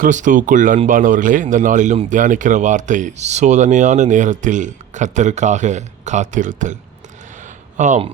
கிறிஸ்துவுக்குள் அன்பானவர்களே இந்த நாளிலும் தியானிக்கிற வார்த்தை சோதனையான நேரத்தில் கத்தருக்காக காத்திருத்தல். ஆம்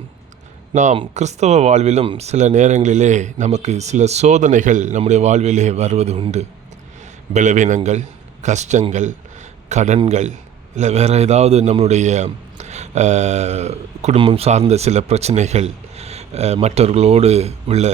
நாம் கிறிஸ்தவ வாழ்விலும் சில நேரங்களிலே நமக்கு சில சோதனைகள் நம்முடைய வாழ்விலே வருவது உண்டு. பலவீனங்கள் கஷ்டங்கள் கடன்கள் இல்லை வேறு ஏதாவது நம்மளுடைய குடும்பம் சார்ந்த சில பிரச்சனைகள் மற்றவர்களோடு உள்ள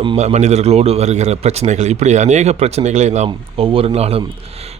மனிதர்களோடு வருகிற பிரச்சனைகள் இப்படி அநேக பிரச்சனைகளை நாம் ஒவ்வொரு நாளும்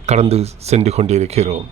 கடந்து சென்று கொண்டிருக்கிறோம்.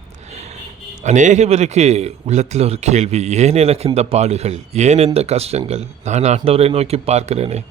அநேக பேருக்கு உள்ளத்தில் ஒரு கேள்வி ஏன் எனக்கு இந்த பாடுகள்? ஏன் இந்த கஷ்டங்கள்? நான் ஆண்டவரை நோக்கி பார்க்கிறேனே.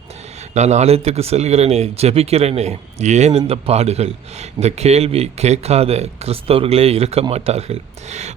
நான் ஆலயத்துக்கு செல்கிறேனே ஜெபிக்கிறேனே. ஏன் இந்த பாடுகள்? இந்த கேள்வி கேட்காத கிறிஸ்தவர்களே இருக்க மாட்டார்கள்.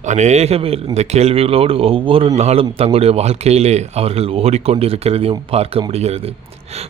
அநேக பேர் இந்த கேள்விகளோடு ஒவ்வொரு நாளும் தங்களுடைய வாழ்க்கையிலே அவர்கள் ஓடிக்கொண்டிருக்கிறதையும் பார்க்க முடிகிறது.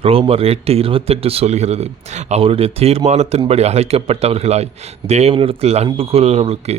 ரோமர் எட்டு இருபத்தெட்டு சொல்கிறது அவருடைய தீர்மானத்தின்படி அழைக்கப்பட்டவர்களாய் தேவனிடத்தில் அன்பு கூறுகிறவர்களுக்கு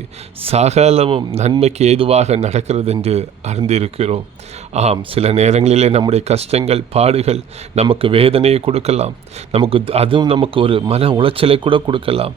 சகலமும் நன்மைக்கு ஏதுவாக நடக்கிறது என்று அறிந்திருக்கிறோம். ஆம் சில நேரங்களிலே நம்முடைய கஷ்டங்கள் பாடுகள் நமக்கு வேதனையை கொடுக்கலாம். நமக்கு அதுவும் நமக்கு ஒரு மன உளைச்சலை கூட கொடுக்கலாம்.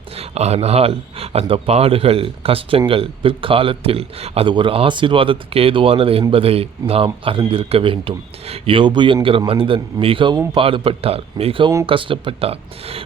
ஆனால் அந்த பாடுகள் கஷ்டங்கள் பிற்காலத்தில் அது ஒரு ஆசீர்வாதத்துக்கு ஏதுவானது என்பதை நாம் அறிந்திருக்க வேண்டும். யோபு என்கிற மனிதன் மிகவும் பாடுபட்டார் மிகவும் கஷ்டப்பட்டார்.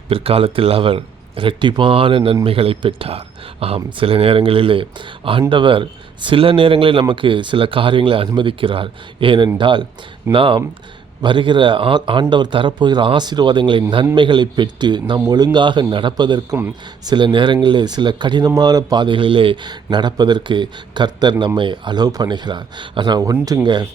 பிற்காலத்தில் அவர் இரட்டிப்பான நன்மைகளை பெற்றார். ஆம் சில நேரங்களிலே ஆண்டவர் சில நேரங்களில் நமக்கு சில காரியங்களை அனுமதிக்கிறார். ஏனென்றால் நாம் வருகிற ஆ- ஆண்டவர் தரப்போகிற ஆசீர்வாதங்களை நன்மைகளை பெற்று நாம் ஒழுங்காக நடப்பதற்கும் சில நேரங்களிலே சில கடினமான பாதைகளிலே நடப்பதற்கு கர்த்தர் நம்மை அலோவ் பண்ணுகிறார். ஆனால் ஒன்றுங்க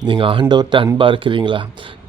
நீங்கள் ஆண்டவர்கிட்ட அன்பாக இருக்கிறீங்களா?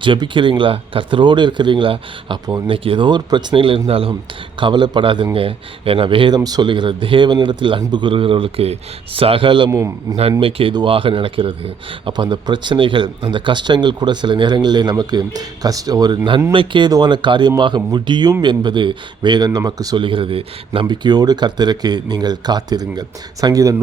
ஜெபிக்கிறீங்களா? கர்த்தரோடு இருக்கிறீங்களா? அப்போது இன்னைக்கு ஏதோ ஒரு பிரச்சனைகள் இருந்தாலும் கவலைப்படாதுங்க. ஏன்னா வேதம் சொல்லுகிற தேவனிடத்தில் அன்பு கூறுகிறவர்களுக்கு சகலமும் நன்மைக்கு எதுவாக நடக்கிறது. அப்போ அந்த பிரச்சனைகள் அந்த கஷ்டங்கள் கூட சில நேரங்களிலே நமக்கு கஷ்ட ஒரு நன்மைக்கு ஏதுவான காரியமாக முடியும் என்பது வேதம் நமக்கு சொல்லுகிறது. நம்பிக்கையோடு கர்த்தருக்கு நீங்கள் காத்திருங்கள். சங்கீதம்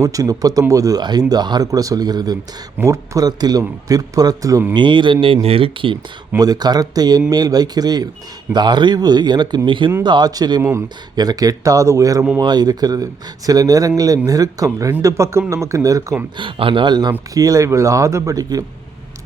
நூற்றி முப்பத்தொம்போது ஐந்து ஆறு கூட சொல்லுகிறது. முற்புறத்திலும் பிற்புறத்திலும் நீர் என்னை நெருக்கி உமது கரத்தை என்மேல் வைக்கிறீர். இந்த அறிவு எனக்கு மிகுந்த ஆச்சரியமும் எனக்கு எட்டாத உயரமுமாக இருக்கிறது. சில நேரங்களில் நெருக்கம் ரெண்டு பக்கம் நமக்கு நெருக்கம். ஆனால் நாம் கீழே விழாதபடிக்கு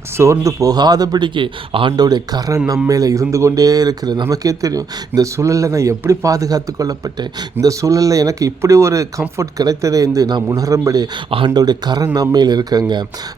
சோர்ந்து போகாதபடிக்கு ஆண்டோடைய கரண் நம்ம மேலே இருந்து கொண்டே இருக்கிறது. நமக்கே தெரியும் இந்த சூழலில் நான் எப்படி பாதுகாத்து கொள்ளப்பட்டேன்? இந்த சூழலில் எனக்கு இப்படி ஒரு கம்ஃபர்ட் கிடைத்ததே என்று நாம் உணரும்படி ஆண்டோடைய கரண் நம்ம மேல்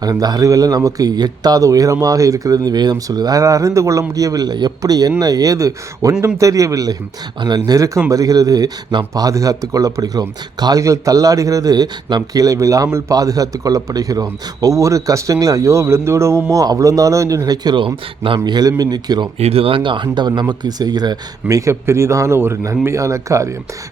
அந்த அறிவெல்லாம் நமக்கு எட்டாத உயரமாக இருக்கிறது வேதம் சொல்லுது. அதை அறிந்து கொள்ள முடியவில்லை. எப்படி என்ன ஏது ஒன்றும் தெரியவில்லை. ஆனால் நெருக்கம் வருகிறது. நாம் பாதுகாத்து கொள்ளப்படுகிறோம். கால்கள் தள்ளாடுகிறது. நாம் கீழே விழாமல் பாதுகாத்து கொள்ளப்படுகிறோம். ஒவ்வொரு கஷ்டங்களும் ஐயோ விழுந்து விடுவோமோ அவ்வளோதானோ என்று நினைக்கிறோம். நாம் எழும்பி நிற்கிறோம். இதுதாங்க ஆண்டவன் நமக்கு செய்கிற மிக பெரிதான ஒரு நன்மையான காரியம்.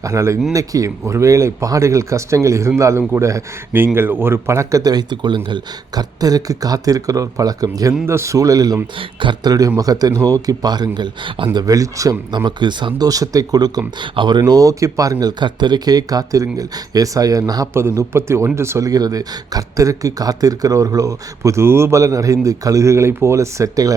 அதனால் இன்னைக்கு ஒருவேளை பாடுகள் கஷ்டங்கள் இருந்தாலும் கூட நீங்கள் ஒரு பழக்கத்தை வைத்துக் கொள்ளுங்கள். கர்த்தருக்கு காத்திருக்கிற ஒரு பழக்கம். எந்த சூழலிலும் கர்த்தருடைய முகத்தை நோக்கி பாருங்கள். அந்த வெளிச்சம் நமக்கு சந்தோஷத்தை கொடுக்கும். அவரை நோக்கி பாருங்கள். கர்த்தருக்கே காத்திருங்கள். ஏசாய நாற்பது முப்பத்தி ஒன்று சொல்கிறது கர்த்தருக்கு காத்திருக்கிறவர்களோ புது பலன் அடைந்து கழுகுகளைப் போல செட்டைகளை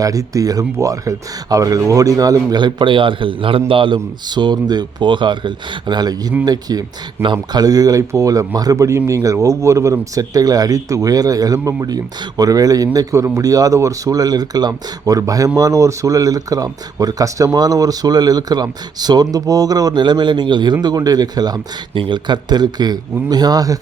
அடித்து எழும்புவார்கள். அவர்கள் ஓடினாலும் விலைப்படையார்கள் நடந்தாலும் சோர்ந்து போகார்கள். அதனால் இன்னைக்கு நாம் கழுகுகளைப் போல மறுபடியும் நீங்கள் ஒவ்வொருவரும் செட்டைகளை அடித்து உயர எழும்ப முடியும். ஒருவேளை இன்னைக்கு ஒரு முடியாத ஒரு சூழல் இருக்கலாம் ஒரு பயமான ஒரு சூழல் இருக்கலாம் ஒரு கஷ்டமான ஒரு சூழல் இருக்கலாம் சோர்ந்து போகிற ஒரு நிலைமையில நீங்கள் இருந்து கொண்டே இருக்கலாம். நீங்கள் கத்தருக்கு உண்மையாக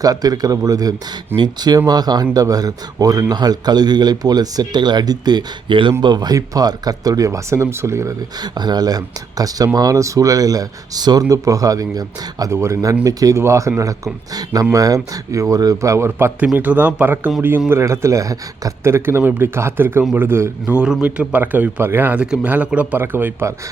காத்திருக்கிற பொழுது நிச்சயமாக ஆண்டவர் ஒரு நாள் கழுகுகளைப் போல செட்டைகளை அடித்து எழும்ப வைப்பார். கர்த்தருடைய வசனம் சொல்கிறது அதனால் கஷ்டமான சூழலில் சோர்ந்து போகாதீங்க. அது ஒரு நன்மைக்கு எதுவாக நடக்கும். நம்ம ஒரு ப- ஒரு பத்து மீட்டர் தான் பறக்க முடியுங்கிற இடத்துல கர்த்தருக்கு நம்ம இப்படி காத்திருக்கும் பொழுது நூறு மீட்டர் பறக்க வைப்பார். ஏன்? அதுக்கு மேலே கூட பறக்க வைப்பார்.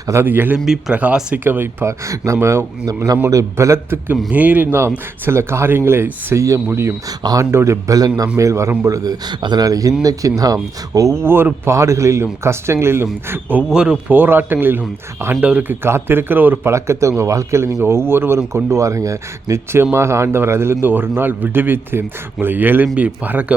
அதாவது எழும்பி பிரகாசிக்க வைப்பார். நம்ம நம்ம- நம்முடைய பலத்துக்கு மீறி நாம் சில காரியங்களை செய்ய முடியும். ஆண்டோடைய பலன் நம்மேல் வரும் பொழுது. அதனால் இன்னைக்கு நாம் ஒவ்வொரு பாடுகளிலும் கஷ்டங்களிலும் ஒவ்வொரு போராட்டங்களிலும் ஆண்டவருக்கு காத்திருக்கிற ஒரு பழக்கத்தை உங்கள் வாழ்க்கையில் நீங்கள் ஒவ்வொருவரும் கொண்டு வாருங்க. நிச்சயமாக ஆண்டவர் அதிலிருந்து ஒரு நாள் விடுவித்து உங்களை எழும்பி பறக்க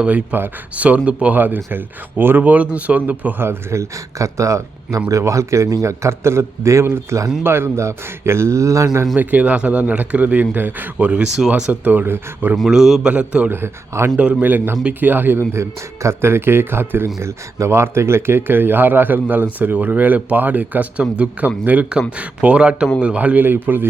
வைப்பார். சோர்ந்து போகாதீர்கள். ஒருபொழுதும் சோர்ந்து போகாதீர்கள். கத்தார் நம்முடைய வாழ்க்கையில் நீங்கள் கர்த்தர் தேவனத்தில் அன்பாக இருந்தால் எல்லா நன்மைக்கேதாக தான் நடக்கிறது என்ற ஒரு விசுவாசத்தோடு ஒரு முழு பலத்தோடு ஆண்டவர் மேலே நம்பிக்கையாக இருந்து கர்த்தருக்கே காத்திருங்கள். இந்த வார்த்தைகளை கேட்க யாராக இருந்தாலும் சரி ஒருவேளை பாடு கஷ்டம் துக்கம் நெருக்கம் போராட்டம் உங்கள் வாழ்வில் இப்பொழுது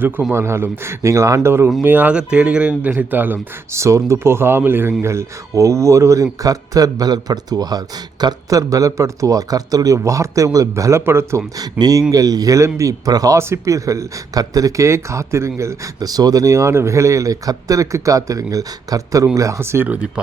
இருக்குமானாலும் நீங்கள் ஆண்டவர் உண்மையாக தேடுகிறேன் என்று நினைத்தாலும் சோர்ந்து போகாமல் இருங்கள். ஒவ்வொருவரின் கர்த்தர் பலப்படுத்துவார். கர்த்தர் பலப்படுத்துவார். கர்த்தருடைய வார்த்தை உங்களை பலப்படுத்தும் நீங்கள் எழும்பி பிரகாசிப்பீர்கள். கர்த்தருக்கே காத்திருங்கள். இந்த சோதனையான வேலைகளை கர்த்தருக்கு காத்திருங்கள். கர்த்தர் உங்களை ஆசீர்வதிப்பார்.